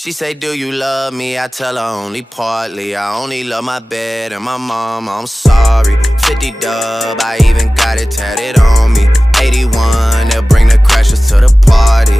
She say, do you love me? I tell her only partly. I only love my bed and my mom, I'm sorry. 50 dub, I even got it tatted on me. 81, they'll bring the crashers to the party.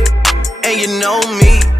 And you know me.